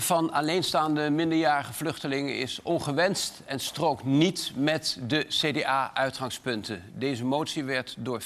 van alleenstaande minderjarige vluchtelingen is ongewenst en strookt niet met de CDA-uitgangspunten. Deze motie werd door 85%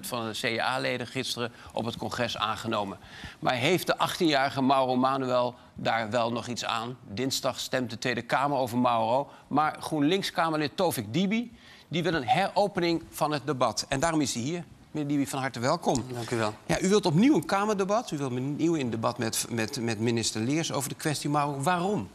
van de CDA-leden gisteren op het congres aangenomen. Maar heeft de 18-jarige Mauro Manuel daar wel nog iets aan? Dinsdag stemt de Tweede Kamer over Mauro. Maar GroenLinks-Kamerlid Tovik Dibi die wil een heropening van het debat. En daarom is hij hier. Meneer Dibi, van harte welkom. Dank u wel. Ja, u wilt opnieuw een Kamerdebat. U wilt opnieuw in debat met, met, met minister Leers over de kwestie. Maar waarom?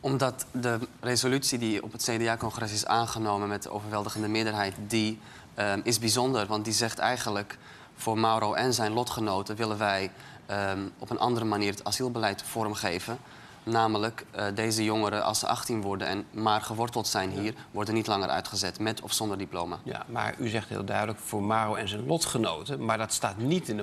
Omdat de resolutie die op het CDA-congres is aangenomen... met de overweldigende meerderheid, die uh, is bijzonder. Want die zegt eigenlijk... voor Mauro en zijn lotgenoten willen wij uh, op een andere manier het asielbeleid vormgeven... Namelijk, uh, deze jongeren, als ze 18 worden en maar geworteld zijn hier... worden niet langer uitgezet, met of zonder diploma. Ja, maar u zegt heel duidelijk voor Mauro en zijn lotgenoten... maar dat staat niet in de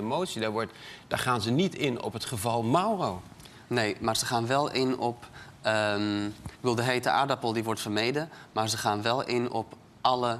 motie. Daar, wordt, daar gaan ze niet in op het geval Mauro. Nee, maar ze gaan wel in op... Um, ik bedoel, de hete aardappel die wordt vermeden... maar ze gaan wel in op alle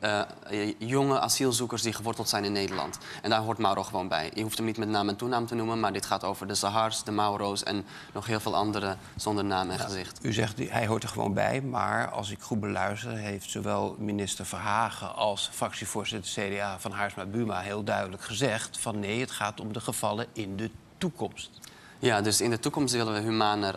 uh, jonge asielzoekers die geworteld zijn in Nederland. En daar hoort Mauro gewoon bij. Je hoeft hem niet met naam en toenaam te noemen, maar dit gaat over de Sahars, de Mauro's en nog heel veel andere zonder naam en gezicht. U zegt hij hoort er gewoon bij, maar als ik goed beluister, heeft zowel minister Verhagen als fractievoorzitter CDA van Haarsma Buma heel duidelijk gezegd: van nee, het gaat om de gevallen in de toekomst. Ja, dus in de toekomst willen we humaner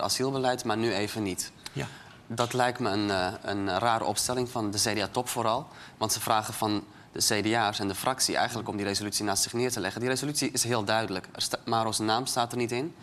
asielbeleid, maar nu even niet. Ja. Dat lijkt me een, uh, een rare opstelling van de CDA-top vooral. Want ze vragen van de CDA's en de fractie eigenlijk om die resolutie naast zich neer te leggen. Die resolutie is heel duidelijk. Mauro's naam staat er niet in.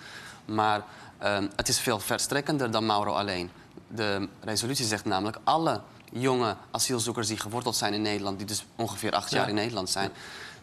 Maar uh, het is veel verstrekkender dan Mauro alleen. De resolutie zegt namelijk alle jonge asielzoekers die geworteld zijn in Nederland... die dus ongeveer acht jaar in Nederland zijn...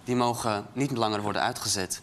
die mogen niet langer worden uitgezet.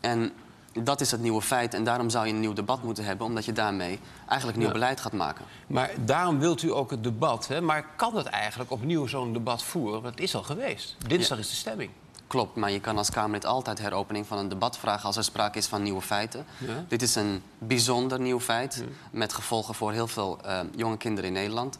En dat is het nieuwe feit en daarom zou je een nieuw debat moeten hebben... omdat je daarmee eigenlijk nieuw beleid gaat maken. Maar daarom wilt u ook het debat, hè? Maar kan het eigenlijk opnieuw zo'n debat voeren? Want het is al geweest. Dinsdag is de stemming. Klopt, maar je kan als Kamerlid altijd heropening van een debat vragen... als er sprake is van nieuwe feiten. Ja. Dit is een bijzonder nieuw feit... met gevolgen voor heel veel uh, jonge kinderen in Nederland.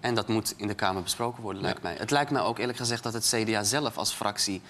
En dat moet in de Kamer besproken worden, lijkt mij. Het lijkt mij ook eerlijk gezegd dat het CDA zelf als fractie...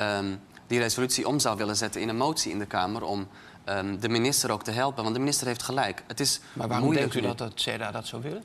Um, die resolutie om zou willen zetten in een motie in de Kamer... om um, de minister ook te helpen. Want de minister heeft gelijk. Het is maar waarom denkt u dat het CDA dat zou willen?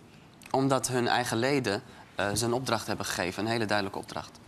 Omdat hun eigen leden uh, zijn opdracht hebben gegeven. Een hele duidelijke opdracht.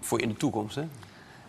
Voor in de toekomst, hè?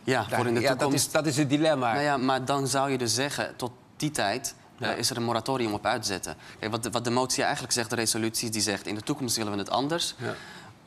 Ja, voor in de ja, toekomst. Dat is, dat is het dilemma. Nou ja, maar dan zou je dus zeggen, tot die tijd... Ja. Uh, is er een moratorium op uitzetten. Kijk, wat, de, wat de motie eigenlijk zegt, de resolutie, die zegt... in de toekomst willen we het anders. Ja.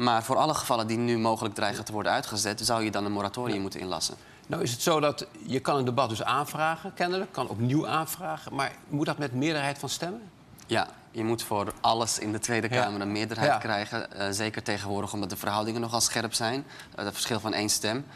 Maar voor alle gevallen die nu mogelijk dreigen te worden uitgezet... zou je dan een moratorium ja. moeten inlassen. Nou is het zo dat je kan een debat dus aanvragen, kennelijk. Kan opnieuw aanvragen. Maar moet dat met meerderheid van stemmen? Ja, je moet voor alles in de Tweede Kamer ja. een meerderheid ja. krijgen. Uh, zeker tegenwoordig omdat de verhoudingen nogal scherp zijn. Uh, het verschil van één stem.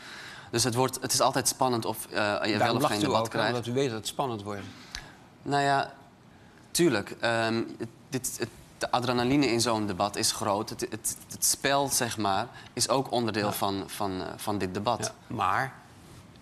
Dus het, wordt, het is altijd spannend of uh, je Daarom wel of geen debat ook, krijgt. Omdat u weet dat het spannend wordt. Nou ja, tuurlijk. Um, dit, het, de adrenaline in zo'n debat is groot. Het, het, het, spel, zeg maar, is ook onderdeel ja. van, van, van dit debat. Ja, maar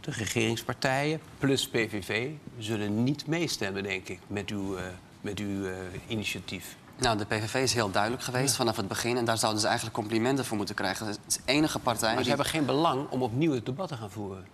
de regeringspartijen plus PVV zullen niet meestemmen, denk ik, met uw, uh, met uw uh, initiatief. Nou, de PVV is heel duidelijk geweest ja. vanaf het begin. En daar zouden ze eigenlijk complimenten voor moeten krijgen. Het is de enige partij... Maar ze die... hebben geen belang om opnieuw het debat te gaan voeren.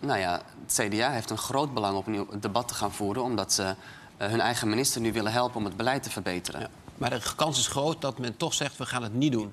Nou ja, het CDA heeft een groot belang om opnieuw het debat te gaan voeren... omdat ze uh, hun eigen minister nu willen helpen om het beleid te verbeteren. Ja. Maar de kans is groot dat men toch zegt, we gaan het niet doen.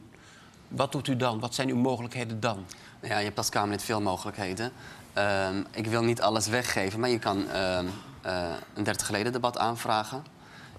Wat doet u dan? Wat zijn uw mogelijkheden dan? Ja, je hebt als Kamerlid veel mogelijkheden. Uh, ik wil niet alles weggeven, maar je kan uh, uh, een 30 geleden debat aanvragen.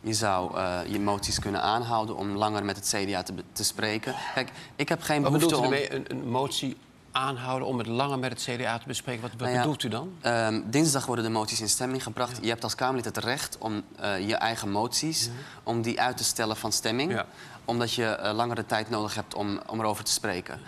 Je zou uh, je moties kunnen aanhouden om langer met het CDA te, te spreken. Kijk, ik heb geen wat bedoelt u om... een, een, motie aanhouden om het langer met het CDA te bespreken? Wat, wat nou ja, bedoelt u dan? Uh, dinsdag worden de moties in stemming gebracht. Ja. Je hebt als Kamerlid het recht om uh, je eigen moties... Ja. om die uit te stellen van stemming. Omdat je uh, langere tijd nodig hebt om, om erover te spreken.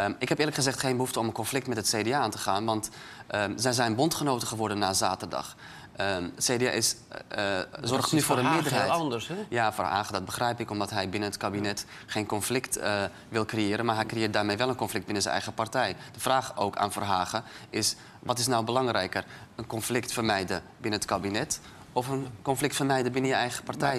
Um, ik heb eerlijk gezegd geen behoefte om een conflict met het CDA aan te gaan. Want um, zij zijn bondgenoten geworden na zaterdag. Het CDA is, uh, zorgt nu voor een meerderheid. Heel anders, hè? Ja, voor Hagen, dat begrijp ik. Omdat hij binnen het kabinet geen conflict uh, wil creëren. Maar hij creëert daarmee wel een conflict binnen zijn eigen partij. De vraag ook aan Verhagen is... wat is nou belangrijker? Een conflict vermijden binnen het kabinet... of een conflict vermijden binnen je eigen partij?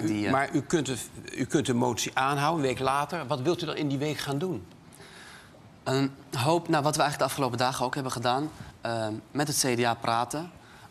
Maar u, die, maar u, kunt de, u kunt de motie aanhouden, een week later. Wat wilt u dan in die week gaan doen? Een hoop, nou, wat we eigenlijk de afgelopen dagen ook hebben gedaan... Uh, met het CDA praten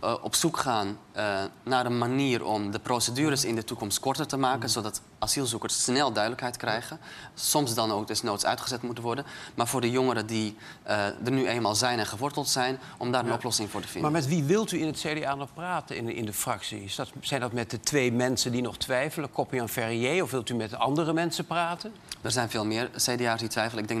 eh, op zoek gaan eh, naar een manier om de procedures in de toekomst korter te maken, zodat asielzoekers snel duidelijkheid krijgen. Soms dan ook desnoods uitgezet moeten worden. Maar voor de jongeren die eh, er nu eenmaal zijn en geworteld zijn, om daar een oplossing voor te vinden. Maar met wie wilt u in het CDA nog praten in de, in de fractie? Is dat, zijn dat met de twee mensen die nog twijfelen, Koppian Ferrier, of wilt u met andere mensen praten? Er zijn veel meer CDA's die twijfelen. Ik denk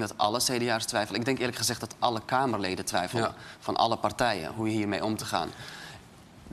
dat alle CDA's twijfelen. Ik denk eerlijk gezegd dat alle Kamerleden twijfelen. Van alle partijen, hoe je hiermee om te gaan.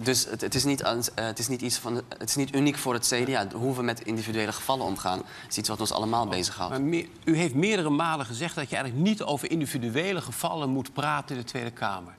Dus het, het, is niet, uh, het, is niet iets van, het is niet uniek voor het CDA. Hoe we met individuele gevallen omgaan, is iets wat ons allemaal oh, bezighoudt. Maar u heeft meerdere malen gezegd dat je eigenlijk niet over individuele gevallen moet praten in de Tweede Kamer.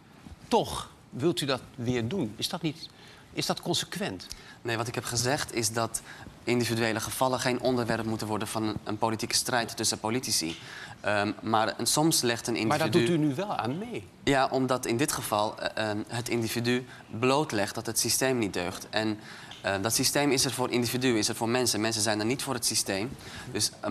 Toch wilt u dat weer doen. Is dat niet is dat consequent? Nee, wat ik heb gezegd is dat individuele gevallen geen onderwerp moeten worden van een, een politieke strijd tussen politici. Um, maar en soms legt een individu... Maar daar doet u nu wel aan mee. Ja, omdat in dit geval uh, het individu blootlegt dat het systeem niet deugt. En uh, dat systeem is er voor individuen, is er voor mensen. Mensen zijn er niet voor het systeem. Dus uh,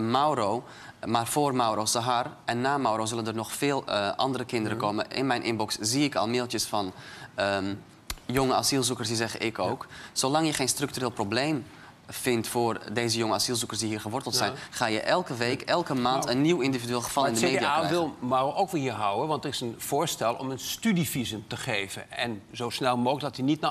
Mauro, maar voor Mauro Sahar en na Mauro zullen er nog veel andere kinderen mhm. komen. In mijn inbox zie ik al mailtjes van... Um, jonge asielzoekers die zeggen ik ook. Zolang je geen structureel probleem vindt voor deze jonge asielzoekers die hier geworteld zijn... ga je elke week, elke maand nou, een nieuw individueel geval in de media krijgen. het CDA wil maar ook weer hier houden, want er is een voorstel om een studievisum te geven. En zo snel mogelijk dat hij niet naar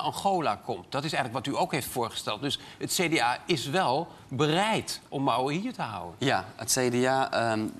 Angola komt. Dat is eigenlijk wat u ook heeft voorgesteld. Dus het CDA is wel bereid om Mouwen hier te houden. Ja, het CDA... Um,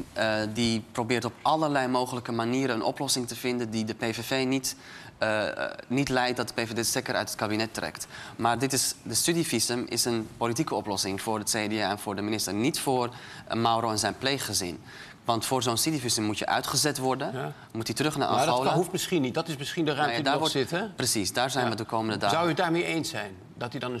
uh, die probeert op allerlei mogelijke manieren een oplossing te vinden die de PVV niet uh, niet leidt dat de PVV stekker uit het kabinet trekt. Maar dit is, de studievisum is een politieke oplossing voor het CDA en voor de minister. Niet voor uh, Mauro en zijn pleeggezin. Want voor zo'n studievisum moet je uitgezet worden. Moet hij terug naar Angola. Maar dat hoeft misschien niet. Dat is misschien de ruimte daar wordt, zit, Precies, daar zijn we de komende dagen. Zou u het daarmee eens zijn? Dat hij dan een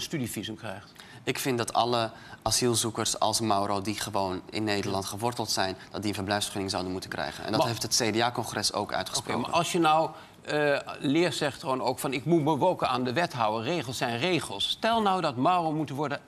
studievisum krijgt? Ik vind dat alle asielzoekers als Mauro... die gewoon in Nederland geworteld zijn... dat die een verblijfsvergunning zouden moeten krijgen. En dat heeft het CDA-congres ook uitgesproken. Okay, maar als je nou uh, Leer zegt gewoon ook van... ik moet me woken aan de wet houden. Regels zijn regels. Stel nou dat Mauro moet worden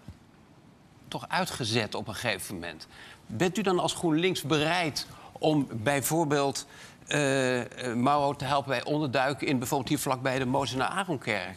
toch uitgezet op een gegeven moment. Bent u dan als GroenLinks bereid om bijvoorbeeld uh, Mauro te helpen bij onderduiken... in bijvoorbeeld hier vlakbij de Mozenaar Aronkerk?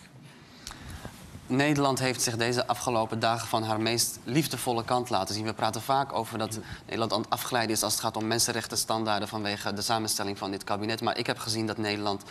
Nederland heeft zich deze afgelopen dagen van haar meest liefdevolle kant laten zien. We praten vaak over dat Nederland aan het afglijden is als het gaat om mensenrechtenstandaarden vanwege de samenstelling van dit kabinet. Maar ik heb gezien dat Nederland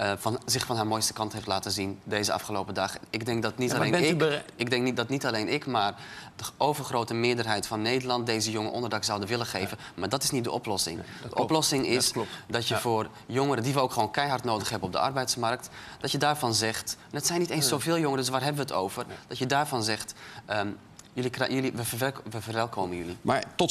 uh, van, zich van haar mooiste kant heeft laten zien deze afgelopen dagen. Ik denk dat niet alleen ik, ik denk niet dat niet alleen ik, maar de overgrote meerderheid van Nederland deze jongen onderdak zouden willen geven. Maar dat is niet de oplossing. de oplossing is dat, je voor jongeren die we ook gewoon keihard nodig hebben op de arbeidsmarkt, dat je daarvan zegt, en het zijn niet eens zoveel jongeren, dus waar hebben we het over? Dat je daarvan zegt, um, jullie, jullie, we, verwelk, we verwelkomen jullie. Maar tot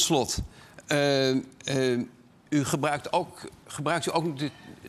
slot, uh, uh, u gebruikt ook, gebruikt u ook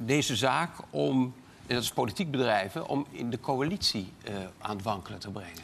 deze zaak om, en dat is politiek bedrijven, om in de coalitie uh, aan het wankelen te brengen?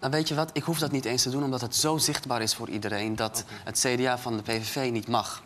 Nou, weet je wat? Ik hoef dat niet eens te doen, omdat het zo zichtbaar is voor iedereen dat het CDA van de PVV niet mag.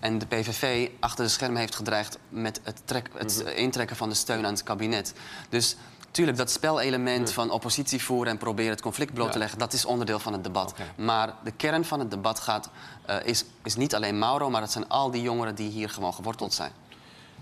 En de PVV achter de schermen heeft gedreigd met het, trek, het mhm. intrekken van de steun aan het kabinet. Dus tuurlijk, dat spelelement van oppositie voeren en proberen het conflict bloot te leggen, dat is onderdeel van het debat. Maar de kern van het debat gaat, uh, is, is niet alleen Mauro, maar het zijn al die jongeren die hier gewoon geworteld zijn.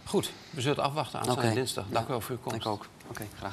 Goed, we zullen het afwachten aan okay. dinsdag. Dank u wel voor uw komst. Ik ook. Oké, graag gedaan.